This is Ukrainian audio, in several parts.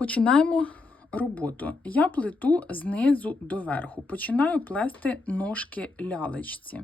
Починаємо роботу. Я плету знизу до верху. Починаю плести ножки лялечці.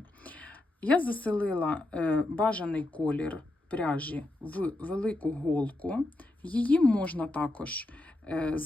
Я заселила е, бажаний колір пряжі в велику голку. Її можна також е,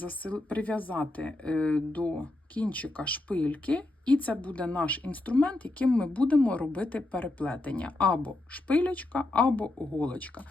прив'язати е, до кінчика шпильки, і це буде наш інструмент, яким ми будемо робити переплетення або шпилечка, або голочка.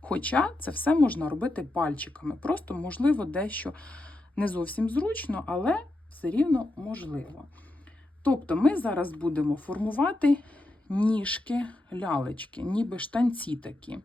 Хоча це все можна робити пальчиками. Просто, можливо, дещо не зовсім зручно, але все рівно можливо. Тобто ми зараз будемо формувати ніжки лялечки, ніби штанці такі.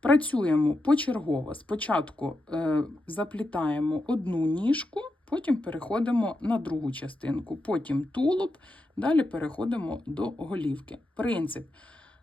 Працюємо почергово. Спочатку е, заплітаємо одну ніжку, потім переходимо на другу частинку, потім тулуб, далі переходимо до голівки. Принцип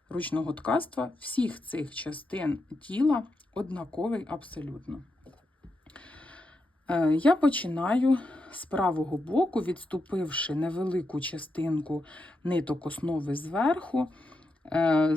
ручного ткацтва всіх цих частин тіла однаковий абсолютно. Е, Я починаю з правого боку, відступивши невелику частинку ниток основи зверху, е,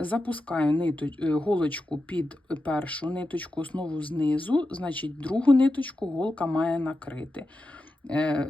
запускаю е, голочку під першу ниточку основу знизу, значить, другу ниточку голка має накрити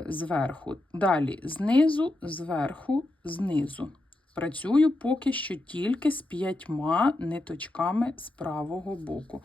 зверху. Далі знизу, зверху, знизу. Працюю поки що тільки з п'ятьма ниточками з правого боку.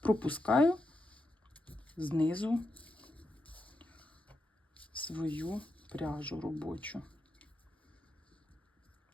Пропускаю знизу свою пряжу робочу.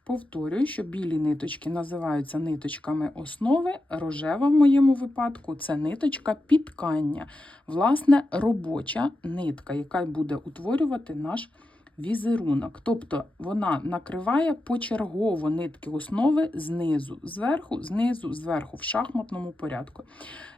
Повторюю, що білі ниточки називаються ниточками основи, рожева в моєму випадку це ниточка підкання, власне, робоча нитка, яка буде утворювати наш візерунок. Тобто вона накриває почергово нитки основи знизу, зверху, знизу, зверху, в шахматному порядку.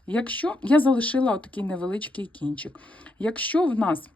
Якщо я залишила отакий невеличкий кінчик. Якщо в нас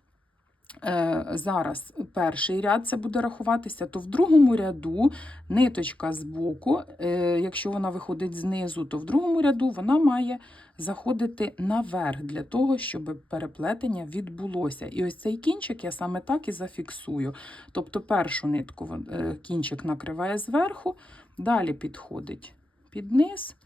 зараз перший ряд це буде рахуватися, то в другому ряду ниточка з боку, е, якщо вона виходить знизу, то в другому ряду вона має заходити наверх для того, щоб переплетення відбулося. І ось цей кінчик я саме так і зафіксую. Тобто першу нитку е, кінчик накриває зверху, далі підходить під низ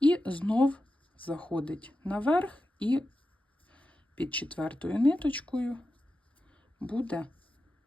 і знов заходить наверх і під четвертою ниточкою буде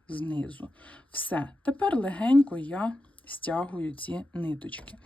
знизу. Все. Тепер легенько я стягую ці ниточки.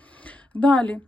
Далі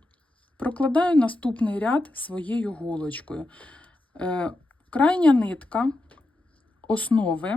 прокладаю наступний ряд своєю голочкою. Е, крайня нитка основи.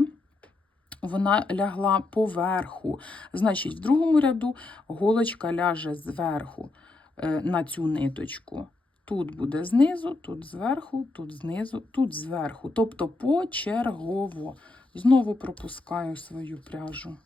Вона лягла поверху. Значить, в другому ряду голочка ляже зверху е, на цю ниточку. Тут буде знизу, тут зверху, тут знизу, тут зверху. Тобто почергово. Знову пропускаю свою пряжу.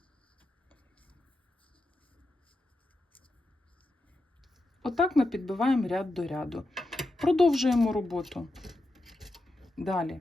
Отак ми підбиваємо ряд до ряду. Продовжуємо роботу. Далі.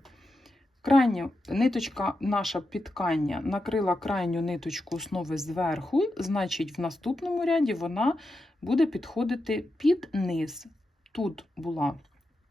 Крайня ниточка наша підкання накрила крайню ниточку основи зверху, значить, в наступному ряді вона буде підходити під низ. Тут була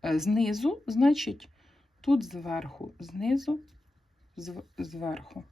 е, знизу, значить, тут зверху, знизу, зверху.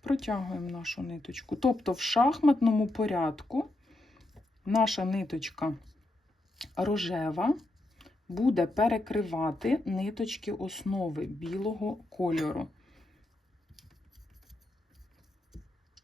Протягуємо нашу ниточку. Тобто, в шахматному порядку наша ниточка рожева буде перекривати ниточки основи білого кольору.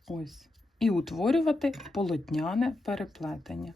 Ось. І утворювати полотняне переплетення.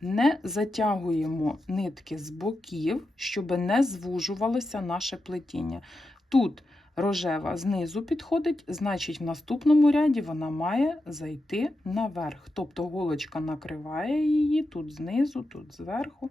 Не затягуємо нитки з боків, щоб не звужувалося наше плетіння. Тут рожева знизу підходить, значить, в наступному ряді вона має зайти наверх. Тобто голочка накриває її тут знизу, тут зверху,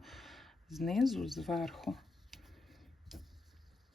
знизу, зверху.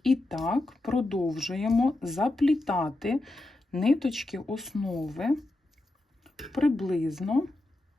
І так продовжуємо заплітати ниточки основи приблизно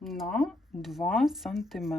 на 2 см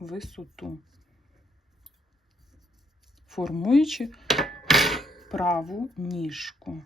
висоту, формуючи праву ніжку.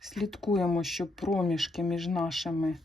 Слідкуємо, щоб проміжки між нашими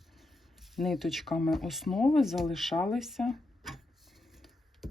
ниточками основи залишалися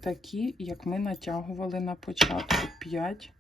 такі, як ми натягували на початку 5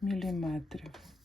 міліметрів.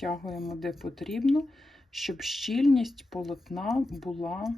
Підтягуємо де потрібно, щоб щільність полотна була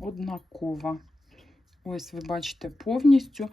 однакова. Ось ви бачите, повністю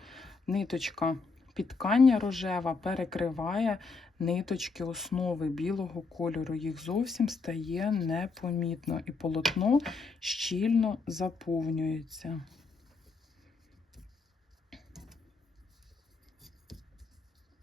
ниточка підкання рожева перекриває ниточки основи білого кольору. Їх зовсім стає непомітно, і полотно щільно заповнюється.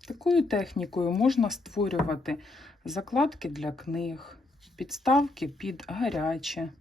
Такою технікою можна створювати закладки для книг, підставки під гаряче.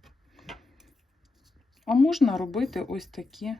А можна робити ось такі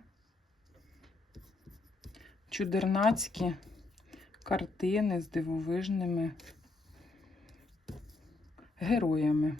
чудернацькі картини з дивовижними героями.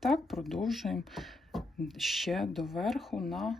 Так, продовжуємо ще доверху на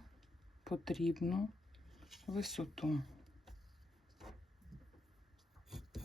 потрібну висоту.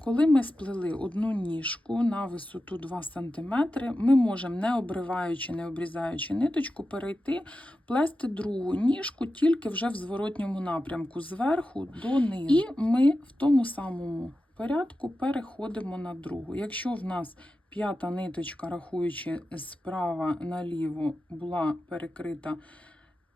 Коли ми сплели одну ніжку на висоту 2 см, ми можемо, не обриваючи, не обрізаючи ниточку, перейти, плести другу ніжку тільки вже в зворотньому напрямку, зверху до низу. І ми в тому самому порядку переходимо на другу. Якщо в нас п'ята ниточка, рахуючи справа наліво, була перекрита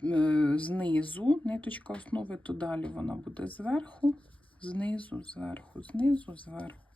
е, знизу, ниточка основи, то далі вона буде зверху знизу, зверху, знизу, зверху.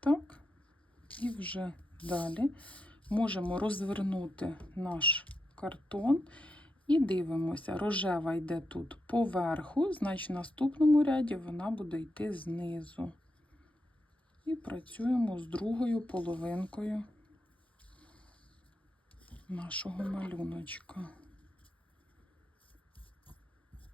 Так, і вже далі можемо розвернути наш картон і дивимося, рожева йде тут поверху, значить в наступному ряді вона буде йти знизу. І працюємо з другою половинкою нашого малюночка.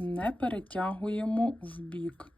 Не перетягуємо в бік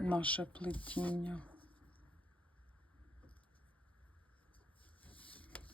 наше плетіння.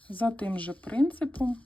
За тим же принципом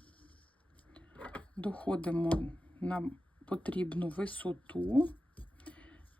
доходимо на потрібну висоту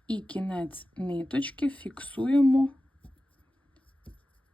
і кінець ниточки фіксуємо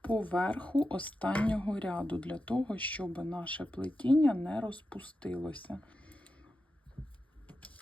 поверху останнього ряду, для того, щоб наше плетіння не розпустилося.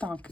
Так,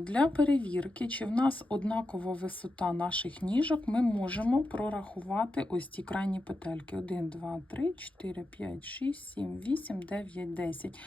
для перевірки, чи в нас однакова висота наших ніжок, ми можемо прорахувати ось ці крайні петельки. 1, 2, 3, 4, 5, 6, 7, 8, 9, 10.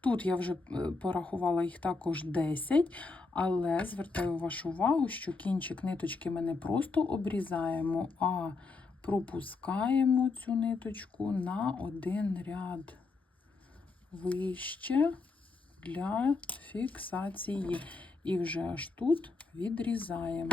Тут я вже е, порахувала їх також 10, але звертаю вашу увагу, що кінчик ниточки ми не просто обрізаємо, а пропускаємо цю ниточку на один ряд вище для фіксації. І вже аж тут відрізаємо.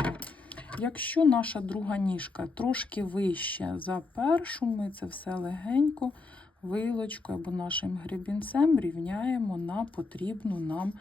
Якщо наша друга ніжка трошки вища за першу, ми це все легенько вилочкою або нашим гребінцем рівняємо на потрібну нам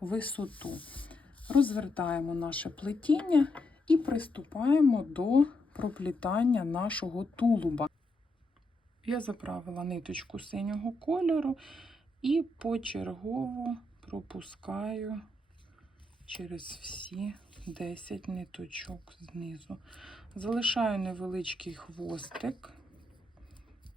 висоту. Розвертаємо наше плетіння і приступаємо до проплітання нашого тулуба. Я заправила ниточку синього кольору і почергово пропускаю через всі 10 ниточок знизу. Залишаю невеличкий хвостик,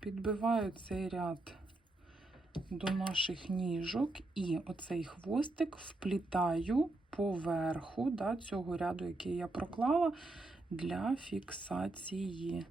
підбиваю цей ряд до наших ніжок, і оцей хвостик вплітаю поверху да, цього ряду, який я проклала, для фіксації.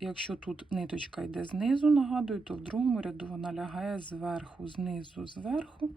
Якщо тут ниточка йде знизу, нагадую, то в другому ряду вона лягає зверху, знизу, зверху,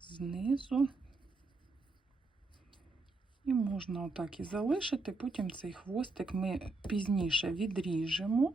знизу. І можна отак і залишити. Потім цей хвостик ми пізніше відріжемо,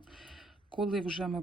коли вже ми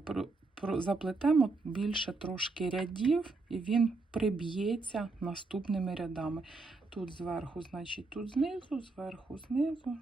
заплетемо більше трошки рядів, і він приб'ється наступними рядами. Тут зверху, значить, тут знизу, зверху, знизу.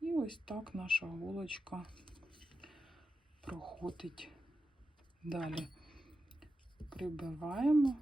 І ось так наша голочка проходить далі. Прибиваємо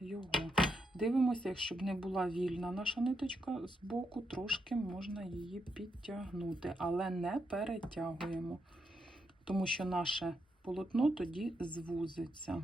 його. Дивимося, якщо не була вільна наша ниточка з боку, трошки можна її підтягнути, але не перетягуємо, тому що наше полотно тоді звузиться.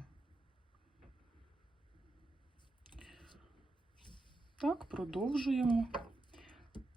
Так, продовжуємо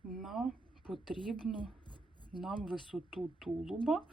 на потрібну нам висоту тулуба.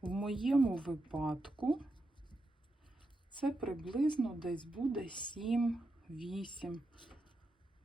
В моєму випадку Це приблизно десь буде 7-8,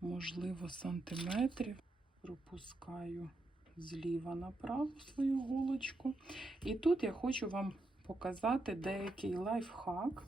можливо, сантиметрів. Пропускаю зліва направо свою голочку. І тут я хочу вам показати деякий лайфхак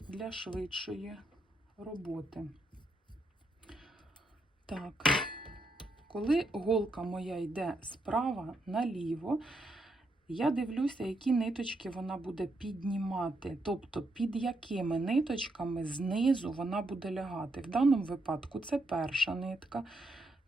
для швидшої роботи. Так, коли голка моя йде справа наліво, я дивлюся, які ниточки вона буде піднімати, тобто під якими ниточками знизу вона буде лягати. В даному випадку це перша нитка,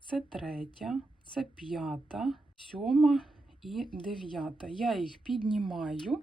це третя, це п'ята, сьома і дев'ята. Я їх піднімаю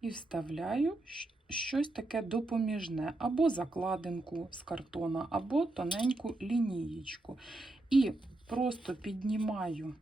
і вставляю щось таке допоміжне, або закладинку з картона, або тоненьку лінієчку. І просто піднімаю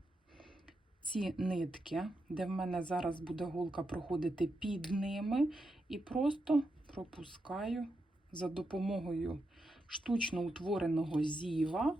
ці нитки, де в мене зараз буде голка проходити під ними, і просто пропускаю за допомогою штучно утвореного зіва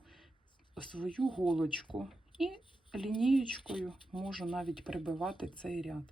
свою голочку. І лінієчкою можу навіть прибивати цей ряд.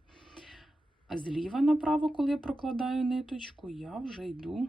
А зліва направо, коли я прокладаю ниточку, я вже йду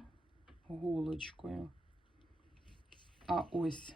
голочкою. А ось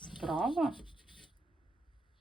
справа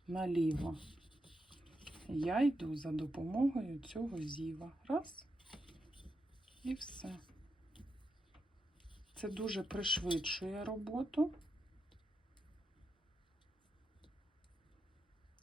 наліво я йду за допомогою цього зіва. Раз. І все. Це дуже пришвидшує роботу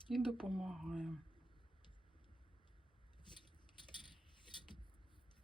і допомагає.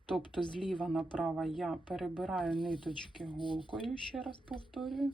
Тобто зліва направо я перебираю ниточки голкою, ще раз повторюю,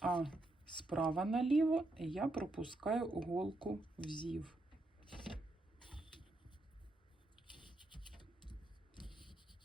а справа наліво я пропускаю голку в зів.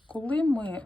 Коли ми, е,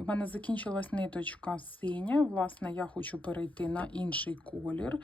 в мене закінчилась ниточка синя, власне, я хочу перейти на інший колір.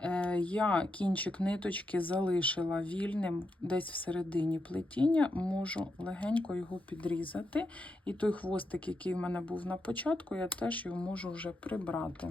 Е, Я кінчик ниточки залишила вільним десь всередині плетіння, можу легенько його підрізати. І той хвостик, який в мене був на початку, я теж його можу вже прибрати.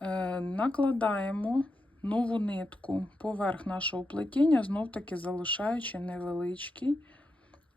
Е, Накладаємо нову нитку поверх нашого плетіння, знов таки залишаючи невеличкий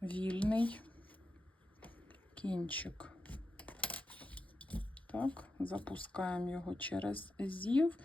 вільний кінчик. Так, запускаємо його через зів.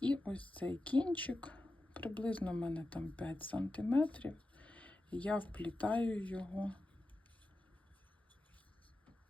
І ось цей кінчик, приблизно в мене там 5 см, я вплітаю його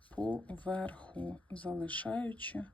поверху, залишаючи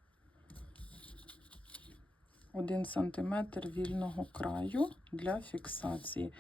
1 см вільного краю для фіксації.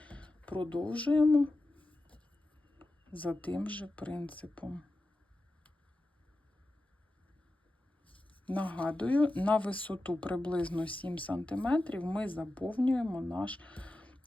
Продовжуємо за тим же принципом. Нагадую, на висоту приблизно 7 см ми заповнюємо наш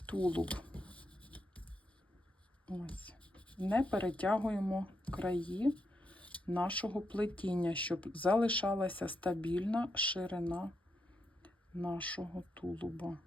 тулуб. Ось. Не перетягуємо краї нашого плетіння, щоб залишалася стабільна ширина нашого тулуба.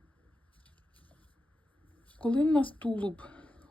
Коли в нас тулуб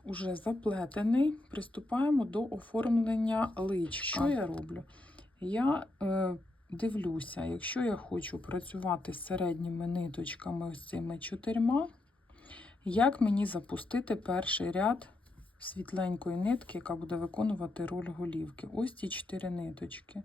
уже заплетений, приступаємо до оформлення личка. Що я роблю? Я е, дивлюся, якщо я хочу працювати з середніми ниточками, ось цими чотирма, як мені запустити перший ряд світленької нитки, яка буде виконувати роль голівки. Ось ці чотири ниточки.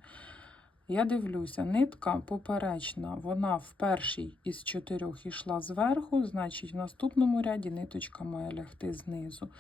Я дивлюся, нитка поперечна, вона в першій із чотирьох йшла зверху, значить, в наступному ряді ниточка має лягти знизу.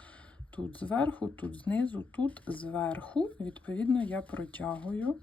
Тут зверху, тут знизу, тут зверху. Відповідно, я протягую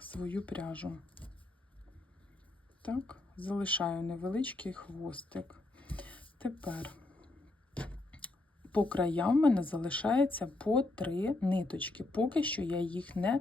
свою пряжу. Так, залишаю невеличкий хвостик. Тепер по краям в мене залишається по три ниточки. Поки що я їх не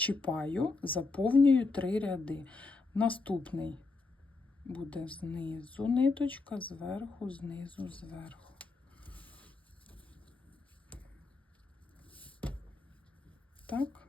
чіпаю, заповнюю три ряди. Наступний буде знизу ниточка, зверху, знизу, зверху. Так,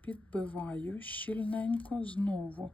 підбиваю щільненько, знову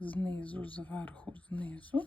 знизу, зверху, знизу.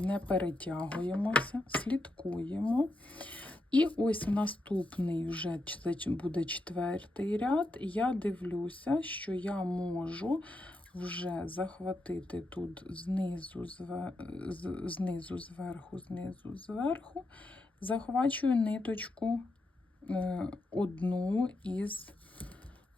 Не перетягуємося, слідкуємо. І ось наступний вже буде четвертий ряд. Я дивлюся, що я можу вже захватити тут знизу, знизу, зверху, знизу, зверху. Захвачую ниточку е, одну із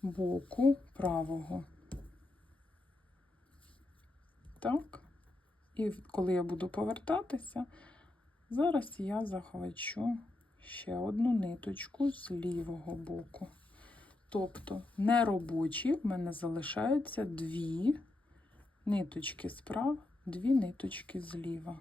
боку правого. Так. І коли я буду повертатися, зараз я захвачу ще одну ниточку з лівого боку. Тобто неробочі в мене залишаються дві ниточки справа, дві ниточки зліва.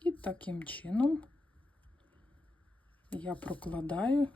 І таким чином я прокладаю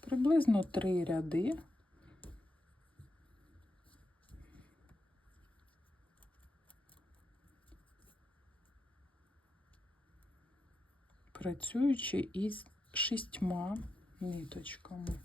приблизно три ряди. Працюючи із шістьма ниточками.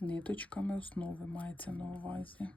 Ниточками основи мається на увазі.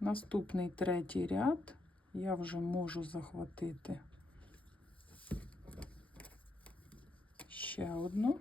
Наступний третій ряд я вже можу захватити ще одну.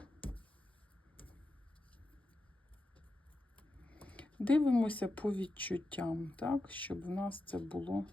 Дивимося по відчуттям, так, щоб в нас це було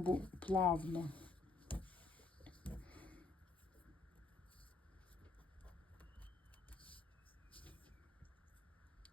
бу- плавно.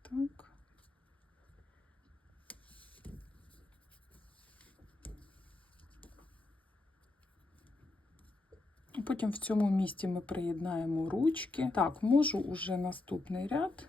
Так. Потім в цьому місці ми приєднаємо ручки. Так, можу уже наступний ряд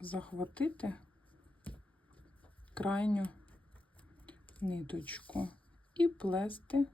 захватити крайню ниточку і плести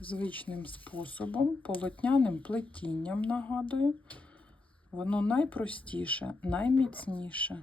звичним способом, полотняним плетінням, нагадую. Воно найпростіше, найміцніше.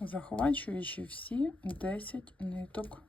Захвачуючи всі 10 ниток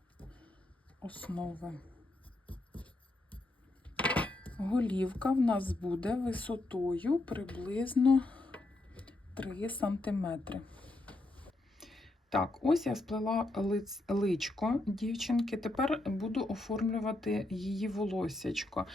основи. Голівка в нас буде висотою приблизно 3 см. Так, ось я сплела лиц, личко дівчинки. Тепер буду оформлювати її волосячко.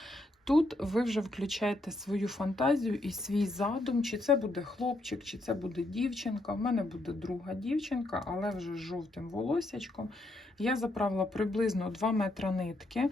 Тут ви вже включаєте свою фантазію і свій задум, чи це буде хлопчик, чи це буде дівчинка. У мене буде друга дівчинка, але вже з жовтим волосячком. Я заправила приблизно 2 метри нитки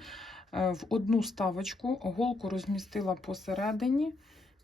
в одну ставочку, голку розмістила посередині,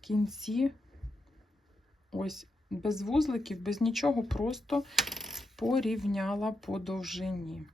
кінці, ось без вузликів, без нічого, просто порівняла по довжині.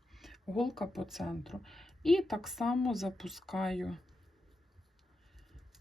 Голка по центру. І так само запускаю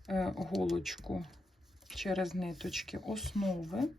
е, голочку через ниточки основи.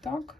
Так.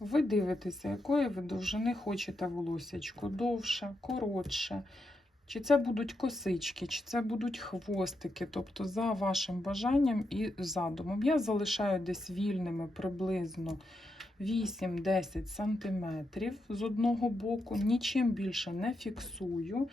Ви дивитеся, якої ви довжини хочете волосячко. Довше, коротше. Чи це будуть косички, чи це будуть хвостики, тобто за вашим бажанням і задумом. Я залишаю десь вільними приблизно 8-10 см з одного боку, нічим більше не фіксую.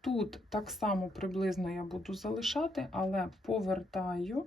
Тут так само приблизно я буду залишати, але повертаю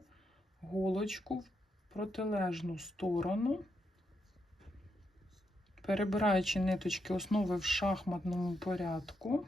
голочку в протилежну сторону, перебираючи ниточки основи в шахматному порядку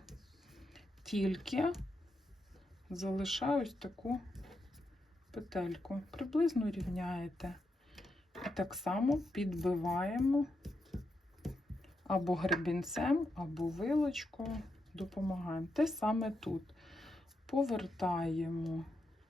тільки залишаю ось таку петельку. Приблизно рівняєте. І так само підбиваємо або гребінцем, або вилочкою, допомагаємо. Те саме тут. Повертаємо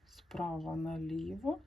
справа наліво.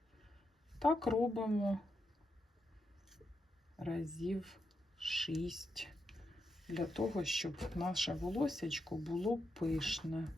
Так робимо разів 6 для того, щоб наше волосячко було пишне.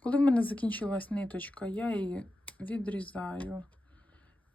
Коли в мене закінчилась ниточка, я її відрізаю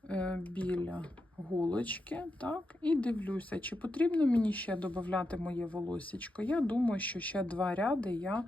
е, біля голочки, так, і дивлюся, чи потрібно мені ще додати моє волосечко. Я думаю, що ще два ряди я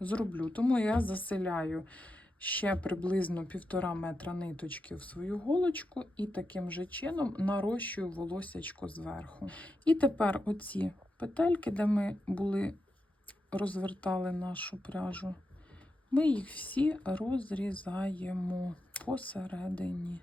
зроблю. Тому я заселяю ще приблизно півтора метра ниточки в свою голочку і таким же чином нарощую волосячко зверху. І тепер оці петельки, де ми були, розвертали нашу пряжу, ми їх всі розрізаємо посередині.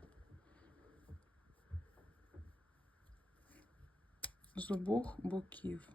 З обох боків.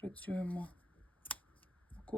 Працюємо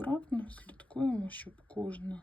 акуратно, слідкуємо, щоб кожна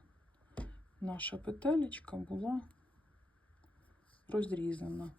наша петелечка була розрізана.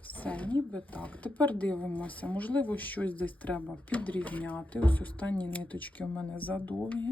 Все, ніби так. Тепер дивимося, можливо, щось десь треба підрівняти. Ось останні ниточки у мене задовгі.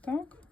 Так.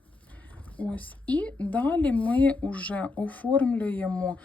Ось. І далі ми вже оформлюємо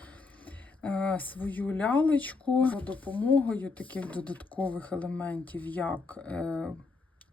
е, свою лялечку за допомогою таких додаткових елементів, як е,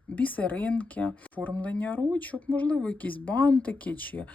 бісеринки, оформлення ручок, можливо, якісь бантики чи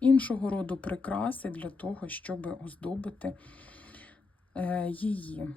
іншого роду прикраси для того, щоб оздобити е, її.